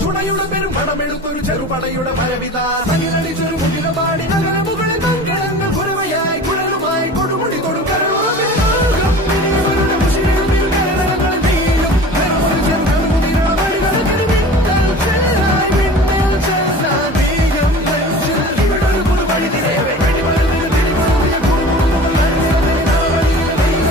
ചുണയുടെ പെരും പണമെടുത്തൊരു ചെറുപടയുടെ പരവിത തകിലടിച്ചൊരു പാടി നഗര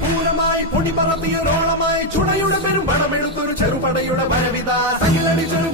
പൂരമായി പൊടി പറത്തിയ റോളമായി ചുടയുടെ പെരും പണമെടുത്തൊരു ചെറുപടയുടെ പരവിത സകിലടിച്ചൊരു